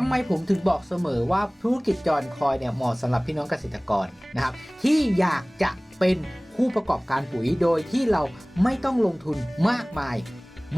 ำไมผมถึงบอกเสมอว่าธุรกิจจอนคอยเนี่ยเหมาะสำหรับพี่น้องเกษตรกรนะครับ ที่อยากจะเป็นผู้ประกอบการปุ๋ยโดยที่เราไม่ต้องลงทุนมากมาย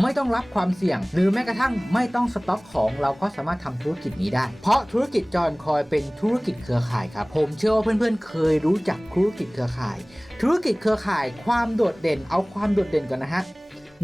ไม่ต้องรับความเสี่ยง หรือแม้กระทั่งไม่ต้องสต็อกของเราก็สามารถทำธุรกิจนี้ได้ เพราะธุรกิจจอนคอยเป็นธุรกิจเครือข่ายครับ ผมเชื่อว่าเพื่อนๆเคยรู้จักธุรกิจเครือข่าย ธุรกิจเครือข่ายความโดดเด่นเอาความโดดเด่นก่อนนะฮะ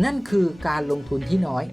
นั่นคือการลงทุนที่น้อย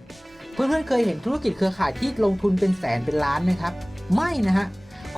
เพื่อนๆเคยเห็นธุรกิจเครือข่ายที่ลงทุนเป็นแสนเป็นล้านไหมครับ ไม่นะฮะ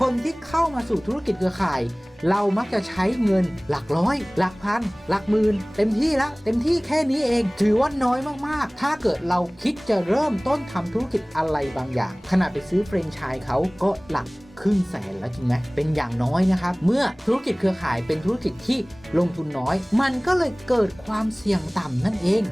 คนที่เข้ามาสู่ธุรกิจเครือข่าย เรามักจะใช้เงินหลักร้อย หลักพัน หลักหมื่นเต็มที่แล้วเต็มที่แค่นี้เอง ถือว่าน้อยมากๆ ถ้าเกิดเราคิดจะเริ่มต้นทำธุรกิจอะไรบางอย่าง ขนาดไปซื้อเฟรนไชส์เขาก็หลักครึ่งแสนแล้วจริงไหมเป็นอย่างน้อยนะครับ เมื่อธุรกิจเครือข่ายเป็นธุรกิจที่ลงทุนน้อย มันก็เลยเกิดความเสี่ยงต่ำนั่นเอง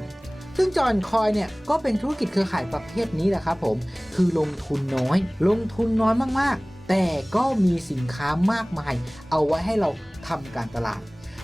ซึ่งจอนคอยเนี่ยก็เป็นธุรกิจเครือข่ายประเภทนี้แหละครับผมคือลงทุนน้อย ลงทุนน้อยมากๆ แต่ก็มีสินค้ามากมาย เอาไว้ให้เราทำการตลาด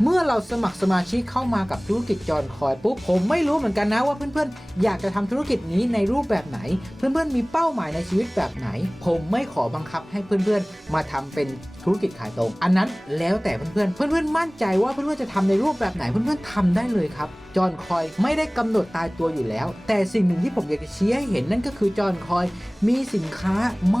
เมื่อเราสมัครสมาชิกเข้ามากับธุรกิจจอนคอยปุ๊บผมไม่รู้เหมือนกันนะว่าเพื่อนๆ อยากจะทำธุรกิจนี้ในรูปแบบไหน เพื่อนๆ มีเป้าหมายในชีวิตแบบไหน ผมไม่ขอบังคับให้เพื่อนๆ มาทำเป็นธุรกิจขายตรง อันนั้นแล้วแต่เพื่อนๆ เพื่อนๆ มั่นใจว่าเพื่อนๆ จะทำในรูปแบบไหนเพื่อนๆทำได้เลยครับจอนคอยไม่ได้กำหนดตายตัวอยู่แล้ว แต่สิ่งหนึ่งที่ผมอยากจะชี้ให้เห็นนั่นก็คือจอนคอยมีสินค้าม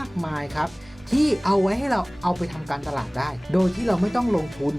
ากมายครับที่เอาไว้ให้เราเอาไปทำการตลาดได้ โดยที่เราไม่ต้องลงทุน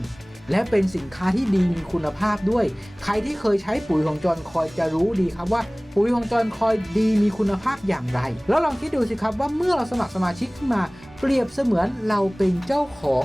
และเป็นสินค้าที่ดีมีคุณภาพด้วย ใครที่เคยใช้ปุ๋ยของจอนคอยจะรู้ดีครับว่าปุ๋ยของจอนคอยดีมีคุณภาพอย่างไร แล้วลองคิดดูสิครับว่าเมื่อเราสมัครสมาชิกขึ้นมา เปรียบเสมือนเราเป็นเจ้าของ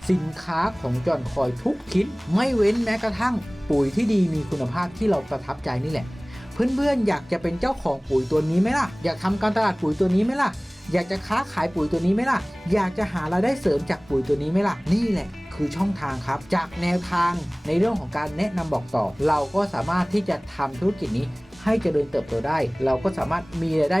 สินค้าของจอนคอยทุกชิ้น ไม่เว้นแม้กระทั่งปุ๋ยที่ดีมีคุณภาพที่เราประทับใจนี่แหละ เพื่อนๆอยากจะเป็นเจ้าของปุ๋ยตัวนี้ไหมล่ะ อยากทำการตลาดปุ๋ยตัวนี้ไหมล่ะ อยากจะค้าขายปุ๋ยตัวนี้ไหมล่ะ อยากจะหารายได้เสริมจากปุ๋ยตัวนี้ไหมล่ะ นี่แหละ คือช่องทางครับ จากแนวทางในเรื่องของการแนะนำบอกต่อ เราก็สามารถที่จะทำธุรกิจนี้ให้เจริญเติบโตได้ เราก็สามารถมีรายได้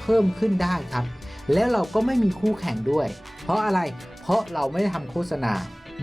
เพิ่มขึ้นได้ครับ และเราก็ไม่มีคู่แข่งด้วย เพราะอะไรเพราะเราไม่ได้ทำโฆษณา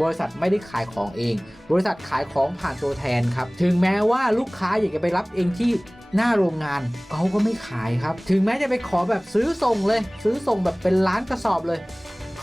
บริษัทไม่ได้ขายของเอง บริษัทขายของผ่านตัวแทนครับ ถึงแม้ว่าลูกค้าอยากจะไปรับเองที่หน้าโรงงานเขาก็ไม่ขายครับ ถึงแม้จะไปขอแบบซื้อส่งเลย ซื้อส่งแบบเป็นล้านกระสอบเลย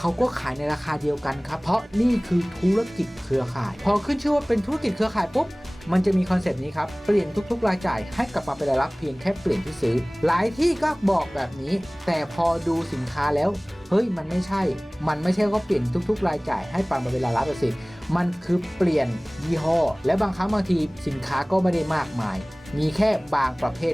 เขาก็ขายในราคาเดียวกันครับเพราะนี่คือธุรกิจเครือข่าย พอขึ้นชื่อว่าเป็นธุรกิจเครือข่ายปุ๊บมันจะมีคอนเซปต์นี้ครับ เปลี่ยนทุกๆ รายจ่ายให้กลับมาเป็นรายรับเพียงแค่เปลี่ยนที่ซื้อ หลายที่ก็บอกแบบนี้ แต่พอดูสินค้าแล้ว เฮ้ยมันไม่ใช่ มันไม่ใช่ว่าเปลี่ยนทุก ๆ รายจ่ายให้ปรับมาเป็นรายรับสิ มันคือเปลี่ยนยี่ห้อ และบางครั้งบางทีสินค้าก็ไม่ได้มากมาย มีแค่บางประเภท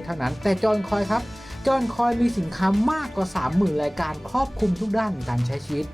เท่านั้น แต่จอนคอยครับ จอนคอยมีสินค้ามากกว่า 30,000 รายการครอบคลุมทุกด้านของการใช้ชีวิต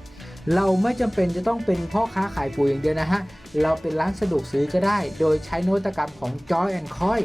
เราไม่จำเป็นจะต้องเป็นพ่อค้าขายปุ๋ยอย่างเดียวนะฮะ เราเป็นร้านสะดวกซื้อก็ได้ โดยใช้นวัตกรรมของ Joy and Coy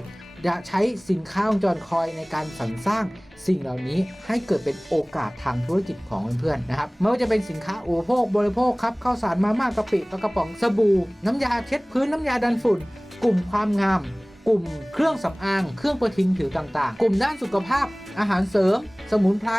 จะใช้สินค้าของจอนคอยในการสรรสร้างสิ่งเหล่านี้ให้เกิดเป็นโอกาสทางธุรกิจของเพื่อนๆนะครับไม่ว่าจะเป็นสินค้าอุปโภคบริโภคครับข้าวสารมาม่ากะปิปลากระป๋องสบู่ น้ำยาเช็ดพื้นน้ำยาดันฝุ่น กลุ่มความงาม กลุ่มเครื่องสำอาง เครื่องประทินผิวต่างๆ กลุ่มด้านสุขภาพ อาหารเสริม สมุนไพร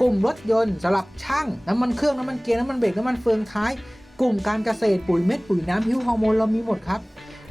กลุ่มรถยนต์สำหรับช่าง น้ำมันเครื่อง น้ำมันเกียร์ น้ำมันเบรก น้ำมันเฟืองท้าย กลุ่มการเกษตร ปุ๋ยเม็ด ปุ๋ยน้ำพิวฮอร์โมน เรามีหมดครับ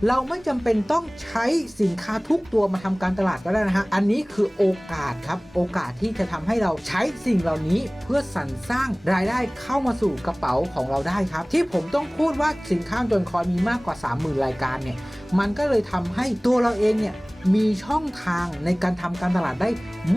เราไม่จำเป็นต้องใช้สินค้าทุกตัวมาทำการตลาดก็ได้นะฮะ อันนี้คือโอกาสครับ โอกาสที่จะทำให้เราใช้สิ่งเหล่านี้เพื่อสรรสร้างรายได้เข้ามาสู่กระเป๋าของเราได้ครับ ที่ผมต้องพูดว่าสินค้าจนคอยมีมากกว่า 30,000 รายการเนี่ย มันก็เลยทำให้ตัวเราเองเนี่ยมีช่องทางในการทำการตลาดได้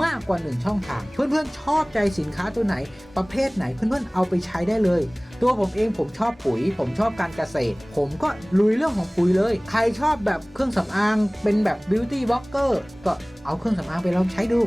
มากกว่า1ช่องทาง เพื่อนๆชอบใจสินค้าตัวไหน ประเภทไหนเพื่อนๆเอาไปใช้ได้เลย ตัวผมเองผมชอบปุ๋ย ผมชอบการเกษตร ผมก็ลุยเรื่องของปุ๋ยเลย ใครชอบแบบเครื่องสำอางเป็นแบบบิวตี้บล็อกเกอร์ก็เอาเครื่องสำอางไปลองใช้ดู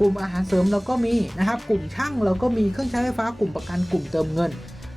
กลุ่มอาหารเสริมเราก็มีนะครับ กลุ่มช่างเราก็มีเครื่องใช้ไฟฟ้ากลุ่มประกันกลุ่มเติมเงิน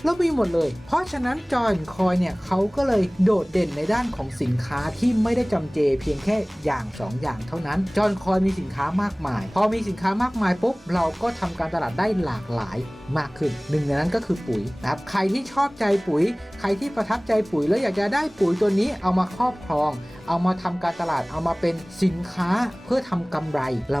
แล้วมีหมดเลย เพราะฉะนั้นจอยคอยเนี่ยเขาก็เลยโดดเด่นในด้านของสินค้าที่ไม่ได้จำเจ เพียงแค่อย่าง 2 อย่างเท่านั้นจอยคอยมีสินค้ามากมาย พอมีสินค้ามากมายปุ๊บเราก็ทำการตลาดได้หลากหลายมากขึ้นหนึ่งในนั้นก็คือปุ๋ยนะครับใครที่ชอบใจปุ๋ย ใครที่ประทับใจปุ๋ยแล้วอยากจะได้ปุ๋ยตัวนี้เอามาครอบครอง เอามาทำการตลาดเอามาเป็นสินค้าเพื่อทำกำไร เรา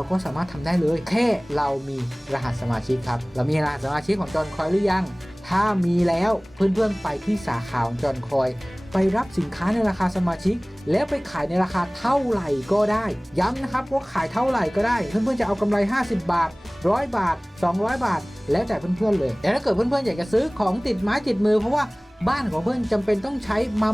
ก็สามารถทำได้เลย แค่เรามีรหัสสมาชิกครับ เรามีรหัสสมาชิกของจอนคอยหรือยัง ถ้ามีแล้วเพื่อนๆไปที่สาขาของจอนคอยไปรับสินค้าในราคาสมาชิก แล้วไปขายในราคาเท่าไหร่ก็ได้ ย้ำนะครับว่าขายเท่าไหร่ก็ได้ เพื่อนๆจะเอากำไร 50 บาท 100 บาท 200 บาท แล้วแต่เพื่อนๆเลยแต่ถ้าเกิดเพื่อนๆอยากจะซื้อของติดไม้ติดมือเพราะว่า บ้านของเพื่อนจำเป็นต้องใช้มา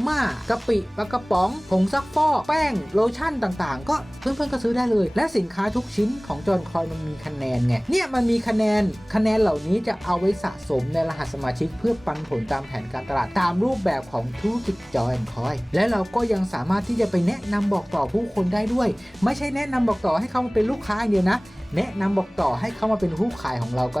ม่ากะปิปลากระป๋อง ผงซักฟอกแป้งโลชั่นต่างๆ ก็เพื่อนๆก็ซื้อได้เลย และสินค้าทุกชิ้นของจอนคอยมันมีคะแนนไงเนี่ยมันมีคะแนนคะแนนเหล่านี้จะเอาไว้สะสมในรหัสสมาชิก เพื่อปันผลตามแผนการตลาดตามรูปแบบของธุรกิจจอยคอย และเราก็ยังสามารถที่จะไปแนะนำบอกต่อผู้คนได้ด้วย ไม่ใช่แนะนำบอกต่อให้เขามาเป็นลูกค้าอย่างเดียวนะ แนะนำบอกต่อให้เข้ามาเป็นผู้ขายของเราก็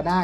ได้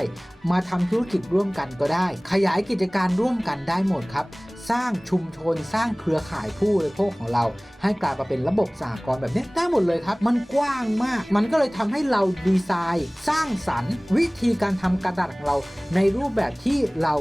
มาทำธุรกิจร่วมกันก็ได้ ขยายกิจการร่วมกันได้หมดครับ สร้างชุมชนสร้างเครือข่ายผู้บริโภคของเรา ให้กลายมาเป็นระบบสหกรณ์แบบนี้ได้หมดเลยครับ มันกว้างมาก มันก็เลยทำให้เราดีไซน์ สร้างสรรค์ วิธีการทำการตลาดของเรา ในรูปแบบที่เรา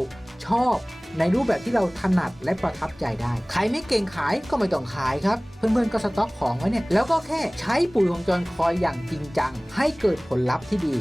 ชอบในรูปแบบที่เราถนัดและประทับใจได้ ใครไม่เก่งขายก็ไม่ต้องขายครับ เพื่อนๆก็สต็อกของไว้เนี่ย แล้วก็แค่ใช้ปุ๋ยของจอนคอยอย่างจริงจัง ให้เกิดผลลัพธ์ที่ดี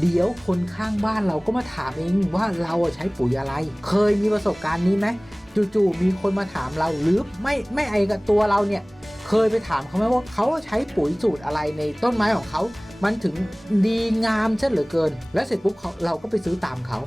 เดี๋ยวคนข้างบ้านเราก็มาถามเองว่าเราใช้ปุ๋ยอะไร เคยมีประสบการณ์นี้ไหมจู่ๆมีคนมาถามเราหรือไม่ไม่ไอกับตัวเราเนี่ย เคยไปถามเขาไหมว่าเขาใช้ปุ๋ยสูตรอะไรในต้นไม้ของเขา มันถึงดีงามเช่นเหลือเกิน และเสร็จปุ๊บเเราก็ไปซื้อตามเขา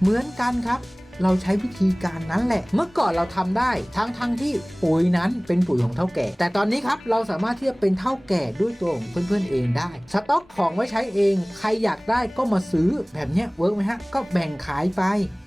เหมือนกันครับ เราใช้วิธีการนั้นแหละ เมื่อก่อนเราทำได้ทั้งทั้งที่ปุ๋ยนั้นเป็นปุ๋ยของเท่าแก่ แต่ตอนนี้ครับเราสามารถที่จะเป็นเท่าแก่ด้วยตัวของเพื่อนๆเองได้ สต็อกของไว้ใช้เอง ใครอยากได้ก็มาซื้อแบบนี้เวิร์กไหมฮะ ก็แบ่งขายไป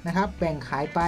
นะครับ แบ่งขายไป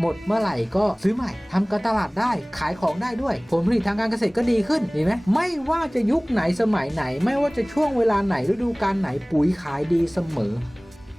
หมดเมื่อไหร่ก็ซื้อใหม่ทำการตลาดได้ขายของได้ด้วย ผลผลิตทางการเกษตรก็ดีขึ้นดีไหมไม่ว่าจะยุคไหนสมัยไหน ไม่ว่าจะช่วงเวลาไหนฤดูกาลไหนปุ๋ยขายดีเสมอ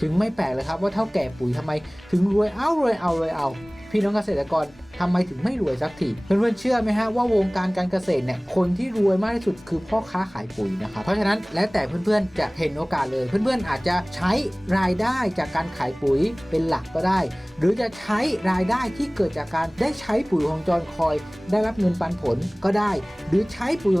ถึงไม่แปลกเลยครับว่าเท่าแก่ปุ๋ยทำไม ถึงรวยเอารวยเอารวยเอา พี่น้องเกษตรกร ทำไมถึงไม่รวยสักทีเพื่อนๆเชื่อไหมฮะว่าวงการการเกษตรเนี่ยคนที่รวยมากที่สุดคือพ่อค้าขายปุ๋ยนะครับเพราะฉะนั้นแล้วแต่เพื่อนๆจะเห็นโอกาสเลย เพื่อนๆอาจจะใช้รายได้จากการขายปุ๋ยเป็นหลักก็ได้ หรือจะใช้รายได้ที่เกิดจากการได้ใช้ปุ๋ยของจอนคอย ได้รับเงินปันผลก็ได้ หรือใช้ปุ๋ยข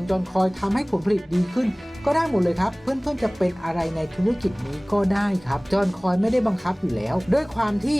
องจอนคอยทำให้ผลผลิตดีขึ้นก็ได้หมดเลยครับ เพื่อนๆจะเป็นอะไรในธุรกิจนี้ก็ได้ครับ จอนคอยไม่ได้บังคับอยู่แล้ว ด้วยความที่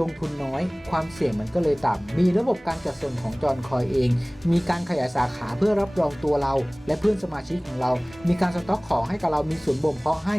ลงทุนน้อย ความเสี่ยงมันก็เลยต่ำมีระบบการจัดส่งของจอนคอยเอง มีการขยายสาขาเพื่อรับรองตัวเรา และเพื่อนสมาชิกของเรา มีการสต็อกของให้กับเรามีศูนย์บ่มเพาะให้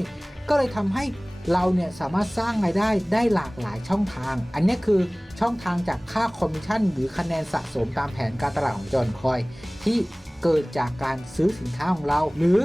ก็เลยทำให้เราเนี่ยสามารถสร้างรายได้ได้หลากหลายช่องทาง อันนี้คือช่องทางจากค่าคอมมิชชั่น หรือคะแนนสะสมตามแผนการตลาดของจอนคอย ที่เกิดจากการซื้อสินค้าของเรา หรือ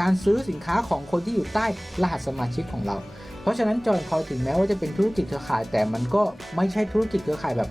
การซื้อสินค้าของคนที่อยู่ใต้รหัสสมาชิกของเรา เพราะฉะนั้นจอยคอยถึงแม้ว่าจะเป็นธุรกิจเครือข่าย แต่มันก็ไม่ใช่ธุรกิจเครือข่ายแบบ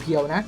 เพียวๆนะ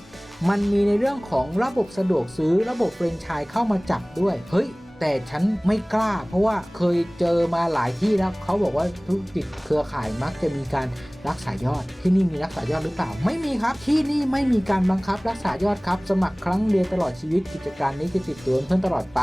มันมีในเรื่องของระบบสะดวกซื้อระบบเฟรนไชส์เข้ามาจับด้วย เฮ้ยแต่ฉันไม่กล้า เพราะว่าเคยเจอมาหลายที่แล้วเขาบอกว่าธุรกิจเครือข่ายมักจะมีการ รักษายอด ที่นี่มีรักษายอดหรือเปล่า ไม่มีครับ ที่นี่ไม่มีการบังคับรักษายอดครับ สมัครครั้งเดียวตลอดชีวิตกิจการนี้จะติดตัวเพื่อนตลอดไป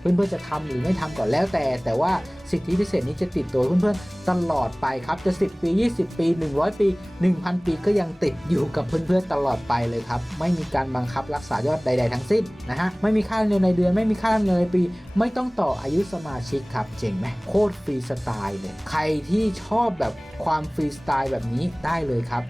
เพื่อนๆจะทำหรือไม่ทำก่อนแล้วแต่ แต่ว่าสิทธิพิเศษนี้จะติดตัวเพื่อนๆตลอดไปครับจะ 10 ปี 20 ปี 100 ปี 1,000 ปีก็ยังติดอยู่กับเพื่อนๆตลอดไปเลยครับ ไม่มีการบังคับรักษายอดใด ๆ ทั้งสิ้นนะฮะไม่มีค่าธรรมเนียมในเดือน ไม่มีค่าธรรมเนียมในปี ไม่ต้องต่ออายุสมาชิกครับเจ๋งไหมโคตรฟรีสไตล์เลยใครที่ชอบแบบความฟรีสไตล์แบบนี้ได้เลยครับ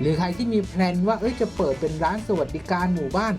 หรือใครที่มีแพลนว่าเอ้ยจะเปิดเป็นร้านสวัสดิการหมู่บ้าน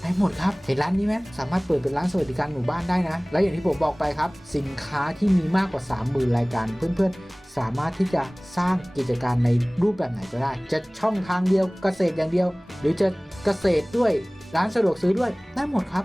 ได้หมดครับเห็นร้านนี้ไหมสามารถเปิดเป็นร้านสวัสดิการหมู่บ้านได้นะ แล้วอย่างที่ผมบอกไปครับ สินค้าที่มีมากกว่า 30,000 รายการ เพื่อนๆ สามารถที่จะสร้างกิจการในรูปแบบไหนก็ได้ จะช่องทางเดียวเกษตรอย่างเดียว หรือจะเกษตรด้วยร้านสะดวกซื้อด้วยได้หมดครับ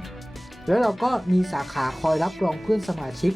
แล้วเราก็มีสาขาคอยรับรองเพื่อนสมาชิก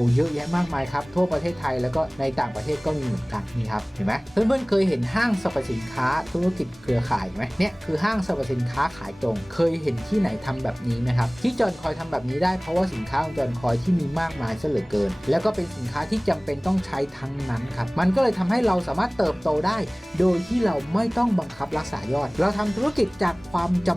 อ้เยอะแยะมากมายครับทั่วประเทศไทยแล้วก็ในต่างประเทศก็มีเหมือนกันนี่ครับเห็นไหมเพื่อนๆเคยเห็นห้างสรรพสินค้าธุรกิจเครือข่ายไหมเนี่ยคือห้างสรรพสินค้าขายตรง เคยเห็นที่ไหนทำแบบนี้ไหมครับที่จอนคอยทำแบบนี้ได้เพราะว่าสินค้าของจอนคอยที่มีมากมายซะเหลือเกิน แล้วก็เป็นสินค้าที่จำเป็นต้องใช้ทั้งนั้นครับมันก็เลยทำให้เราสามารถเติบโตได้ โดยที่เราไม่ต้องบังคับรักษายอด เราทำธุรกิจจากความจ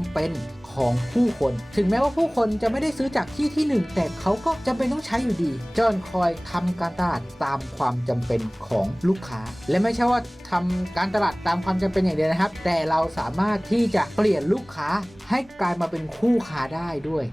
ำเป็น ของผู้คน ถึงแม้ว่าผู้คนจะไม่ได้ซื้อจากที่ที่หนึ่งแต่เขาก็จำเป็นต้องใช้อยู่ดี จอนคอยทำการตลาดตามความจำเป็นของลูกค้า และไม่ใช่ว่าทำการตลาดตามความจำเป็นอย่างเดียวนะครับ แต่เราสามารถที่จะเปลี่ยนลูกค้าให้กลายมาเป็นคู่ค้าได้ด้วย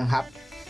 นะครับ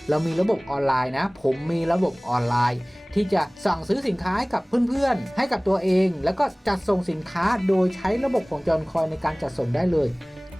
เรามีระบบออนไลน์นะ ผมมีระบบออนไลน์ ที่จะสั่งซื้อสินค้าให้กับเพื่อนๆ ให้กับตัวเอง แล้วก็จัดส่งสินค้าโดยใช้ระบบของจอนคอยในการจัดส่งได้เลย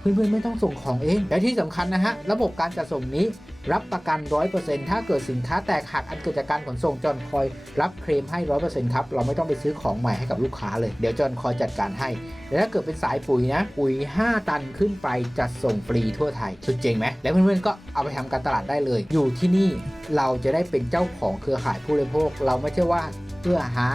เพื่อนๆไม่ต้องส่งของเอง และที่สำคัญนะฮะ ระบบการจัดส่งนี้รับประกัน 100%ถ้าเกิดสินค้าแตกหักอันเกิดจากการขนส่งจอนคอย รับเคลมให้ 100%ครับเราไม่ต้องไปซื้อของใหม่ให้กับลูกค้าเลย เดี๋ยวจอนคอยจัดการให้ และถ้าเกิดเป็นสายปุ๋ยนะ ปุ๋ย 5 ตันขึ้นไปจัดส่งฟรีทั่วไทย สุดเจ๋งไหมแล้วเพื่อนๆก็เอาไปทำการตลาดได้เลย อยู่ที่นี่เราจะได้เป็นเจ้าของเครือข่ายผู้บริโภค เราไม่ใช่ว่า เพื่อหา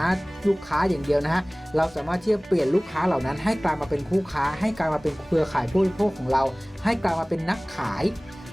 ลูกค้าอย่างเดียวนะฮะเราสามารถที่จะเปลี่ยนลูกค้าเหล่านั้น ให้กลายมาเป็นคู่ค้า ให้กลายมาเป็นเครือข่ายผู้บริโภคของเรา ให้กลายมาเป็นนักขาย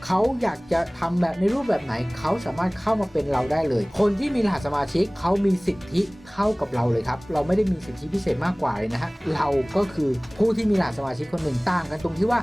เขาอยากจะทำแบบในรูปแบบไหนเขาสามารถเข้ามาเป็นเราได้เลย คนที่มีรหัสสมาชิกเขามีสิทธิเข้ากับเราเลยครับ เราไม่ได้มีสิทธิพิเศษมากกว่าเลยนะฮะเราก็คือผู้ที่มีรหัสสมาชิกคนหนึ่งต่างกันตรงที่ว่า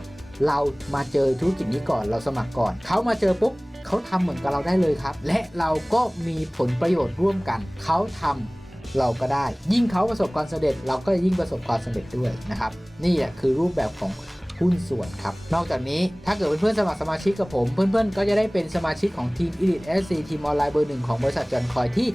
เรามาเจอธุรกิจนี้ก่อนเราสมัครก่อน เขามาเจอปุ๊บ เขาทำเหมือนกับเราได้เลยครับ และเราก็มีผลประโยชน์ร่วมกัน เขาทำเราก็ได้ ยิ่งเขาประสบความสำเร็จ เราก็ยิ่งประสบความสำเร็จด้วยนะครับ นี่แหละคือรูปแบบของหุ้นส่วนครับ นอกจากนี้ถ้าเกิดเพื่อนๆสมัครสมาชิกกับผม เพื่อนๆ ก็จะได้เป็นสมาชิกของทีม Elite SC ทีมออนไลน์เบอร์หนึ่งของบริษัทจอนคอยที่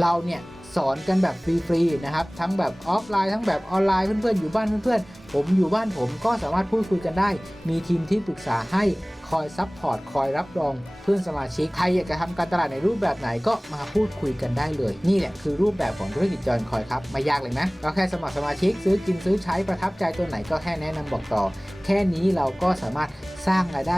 เราเนี่ย สอนกันแบบฟรีๆนะครับ ทั้งแบบออฟไลน์ทั้งแบบออนไลน์เพื่อนๆอยู่บ้านเพื่อนๆ ผมอยู่บ้านผมก็สามารถพูดคุยกันได้ มีทีมที่ปรึกษาให้คอยซัพพอร์ตคอยรับรองเพื่อนสมาชิกใครอยากจะทำการตลาดในรูปแบบไหนก็มาพูดคุยกันได้เลย นี่แหละคือรูปแบบของธุรกิจจอยคอยครับ ไม่ยากเลยนะก็แค่สมัครสมาชิกซื้อกินซื้อใช้ประทับใจตัวไหนก็แค่แนะนำบอกต่อ แค่นี้เราก็สามารถสร้างรายได้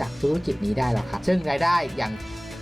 จากธุรกิจนี้ได้แล้วครับซึ่งรายได้อย่าง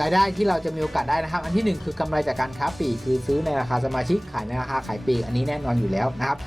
รายได้ที่เราจะมีโอกาสได้นะครับ อันที่หนึ่งคือกำไรจากการค้าปลีกคือซื้อในราคาสมาชิกขายในราคาขายปลีกอันนี้แน่นอนอยู่แล้วนะครับ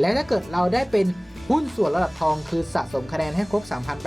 และถ้าเกิดเราได้เป็นหุ้นส่วนระดับทองคือสะสมคะแนนให้ครบ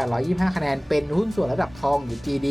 3,825 คะแนน เป็นหุ้นส่วนระดับทองหรือ GD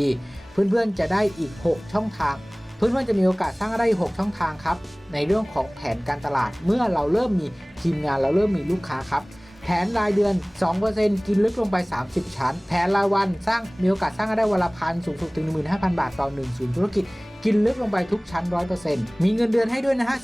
เพื่อนๆจะได้อีก 6 ช่องทาง เพื่อนๆจะมีโอกาสสร้างรายได้อีก6ช่องทางครับ ในเรื่องของแผนการตลาด เมื่อเราเริ่มมีทีมงานเราเริ่มมีลูกค้าครับ แผนรายเดือน 2%กินลึกลงไป 30 ชั้น แผนรายวันสร้างมีโอกาสสร้างได้วันละพันสูงสุดถึง 15,000 บาทต่อ1ศูนย์ธุรกิจ กินลึกลงไปทุกชั้น 100%มีเงินเดือนให้ด้วยนะฮะ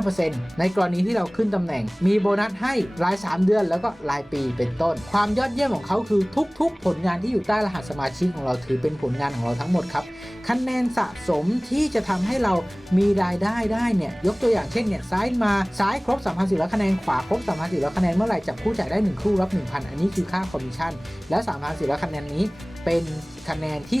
4.5%ในกรณีที่เราขึ้นตำแหน่ง มีโบนัสให้ราย 3 เดือนแล้วก็รายปีเป็นต้น ความยอดเยี่ยมของเขาคือทุกๆ ผลงานที่อยู่ใต้รหัสสมาชิกของเราถือเป็นผลงานของเราทั้งหมดครับคะแนนสะสมที่จะทำให้เรามีรายได้ได้เนี่ยยกตัวอย่างเช่นเนี่ยซ้ายมาซ้ายครบ 3,400 คะแนนขวาครบ 3,400 คะแนนเมื่อไหร่จับคู่จ่ายได้ 1 คู่รับ 1,000 อันนี้คือค่าคอมมิชชั่นแล้ว 3,400 คะแนนนี้ เป็นคะแนนที่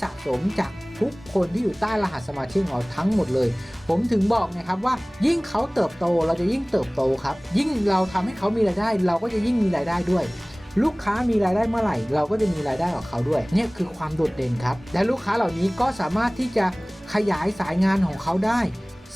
สะสมจากทุกคนที่อยู่ใต้รหัสสมาชิกของเราทั้งหมดเลย ผมถึงบอกนะครับว่ายิ่งเขาเติบโตเราจะยิ่งเติบโตครับ ยิ่งเราทำให้เขามีรายได้ เราก็จะยิ่งมีรายได้ด้วย ลูกค้ามีรายได้เมื่อไหร่ เราก็จะมีรายได้กับเขาด้วยนี่คือความโดดเด่นครับ และลูกค้าเหล่านี้ก็สามารถที่จะขยายสายงานของเขาได้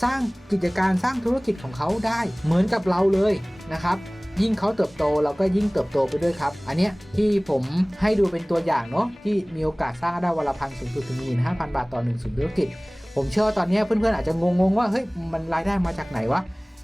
สร้างกิจการสร้างธุรกิจของเขาได้ เหมือนกับเราเลยนะครับ ยิ่งเขาเติบโตเราก็ยิ่งเติบโตไปด้วยครับ อันเนี้ยที่ผมให้ดูเป็นตัวอย่างเนาะที่มีโอกาสสร้างได้วันละพันสูงสุดถึงหมื่นห้าพันบาทต่อหนึ่งศูนย์ธุรกิจ ผมเชื่อตอนนี้เพื่อนๆอาจจะงงๆว่าเฮ้ยมันรายได้มาจากไหนวะ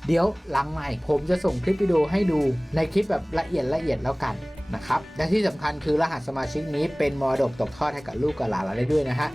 เดี๋ยวหลังใหม่ผมจะส่งคลิปวิดีโอให้ดูในคลิปแบบละเอียดละเอียดแล้วกันนะครับและที่สำคัญคือรหัสสมาชิกนี้เป็นมรดกตกทอดให้กับลูกกับหลานเราได้ด้วยนะฮะ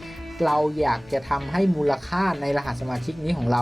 เราอยากจะทำให้มูลค่าในรหัสสมาชิกนี้ของเรา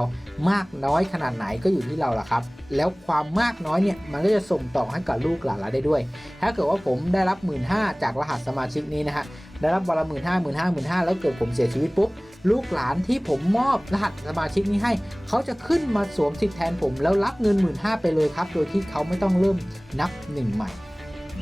มากน้อยขนาดไหนก็อยู่ที่เราละครับ แล้วความมากน้อยเนี่ยมันก็จะส่งต่อให้กับลูกหลานเราได้ด้วย ถ้าเกิดว่าผมได้รับ 1 5ื่นจากรหัสสมาชิกนี้นะฮะได้รับวันละหมื่นห้าหมื่นห้าหมื่นห้าแล้วเกิดผมเสียชีวิตปุ๊บลูกหลานที่ผมมอบรหัสสมาชิกนี้ให้ เขาจะขึ้นมาสวมสิทธิ์แทนผมแล้วรับเงินหมื่นห้าไปเลยครับ โดยที่เขาไม่ต้องเริ่มนับหนึ่งใหม่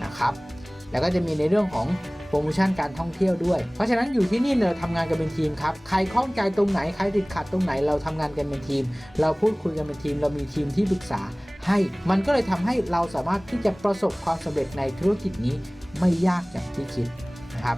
นะครับ แล้วก็จะมีในเรื่องของโปรโมชั่นการท่องเที่ยวด้วย เพราะฉะนั้นอยู่ที่นี่เราทำงานกันเป็นทีมครับ ใครข้องใจตรงไหน ใครติดขัดตรงไหน เราทำงานกันเป็นทีม เราพูดคุยกันเป็นทีม เรามีทีมที่ปรึกษาให้ มันก็เลยทำให้เราสามารถที่จะประสบความสำเร็จในธุรกิจนี้ไม่ยากอย่างที่คิดนะครับ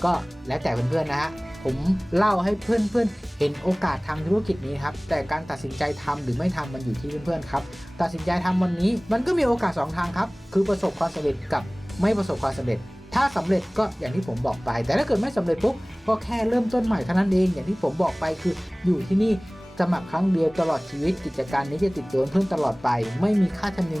ก็แล้วแต่เพื่อนๆนะฮะผมเล่าให้เพื่อนๆ เห็นโอกาสทางธุรกิจนี้ครับ แต่การตัดสินใจทำหรือไม่ทำมันอยู่ที่เพื่อนๆครับ ตัดสินใจทำวันนี้มันก็มีโอกาส 2 ทางครับ คือประสบความสำเร็จกับ ไม่ประสบความสำเร็จ ถ้าสำเร็จก็อย่างที่ผมบอกไป แต่ถ้าเกิดไม่สำเร็จปุ๊บก็แค่เริ่มต้นใหม่เท่านั้นเอง อย่างที่ผมบอกไปคืออยู่ที่นี่สมัครครั้งเดียวตลอดชีวิตกิจการนี้จะติดตัวเพิ่มตลอดไป ไม่มีค่าธรรมเนียม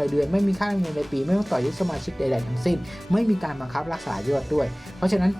รายเดือน ไม่มีค่าธรรมเนียมรายปี ไม่ต้องต่อยุสมาชิกใดๆทั้งสิ้น ไม่มีการบังคับรักษายอดด้วย เพราะฉะนั้น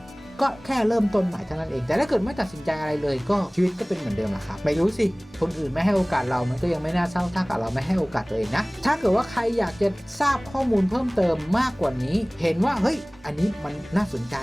ก็แค่เริ่มต้นใหม่เท่านั้นเอง แต่ถ้าเกิดไม่ตัดสินใจอะไรเลย ก็ชีวิตก็เป็นเหมือนเดิมแหละครับไม่รู้สิคนอื่นไม่ให้โอกาสเรามันก็ยังไม่น่าเศร้าถ้ากับเราไม่ให้โอกาสตัวเองนะถ้าเกิดว่าใครอยากจะทราบข้อมูลเพิ่มเติมมากกว่านี้ เห็นว่าเฮ้ยอันนี้มันน่าสนใจ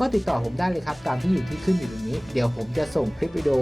ก็ติดต่อผมได้เลยครับ ตามที่อยู่ที่ขึ้นอยู่ตรงนี้ เดี๋ยวผมจะส่งคลิปวิดีโอ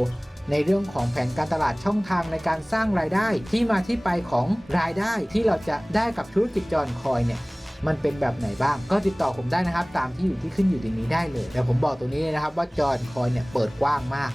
ในเรื่องของแผนการตลาดช่องทางในการสร้างรายได้ ที่มาที่ไปของรายได้ที่เราจะได้กับธุรกิจจอนคอยเนี่ย มันเป็นแบบไหนบ้าง ก็ติดต่อผมได้นะครับ ตามที่อยู่ที่ขึ้นอยู่ตรงนี้ได้เลย แต่ผมบอกตรงนี้นะครับว่าจอยคอยเนี่ยเปิดกว้างมาก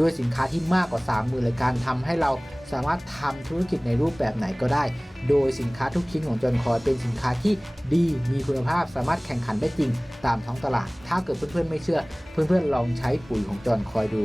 ด้วยสินค้าที่มากกว่า 3 0,000รายการทำให้เราสามารถทำธุรกิจในรูปแบบไหนก็ได้ โดยสินค้าทุกชิ้นของจอนคอยเป็นสินค้าที่ดีมีคุณภาพสามารถแข่งขันได้จริงตามท้องตลาด ถ้าเกิดเพื่อนๆไม่เชื่อ เพื่อนๆลองใช้ปุ๋ยของจอนคอยดู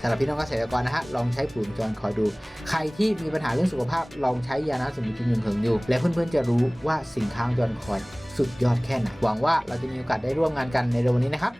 สำหรับพี่น้องเกษตรกรนะฮะลองใช้ปุ๋ยของจอนคอยดู ใครที่มีปัญหาเรื่องสุขภาพลองใช้ยาน้ำสมุนไพรยุงเหิงดูและเพื่อนๆจะรู้ว่าสินค้างจอนคอยสุดยอดแค่ไหนหวังว่าเราจะมีโอกาสได้ร่วมงานกันในเร็ววันนี้นะครับ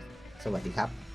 สวัสดีครับ